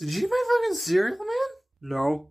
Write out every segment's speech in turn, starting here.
Did you eat my fucking cereal, man? No.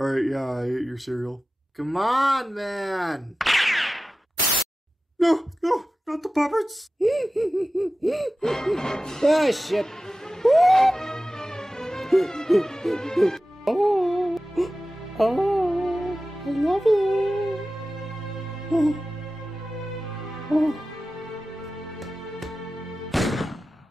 Alright, yeah, I ate your cereal. Come on, man! No, no, not the puppets! ah, shit. oh, oh, I love you. Oh, oh.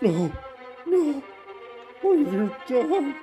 No, no, what have you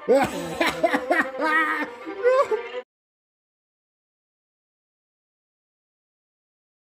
done?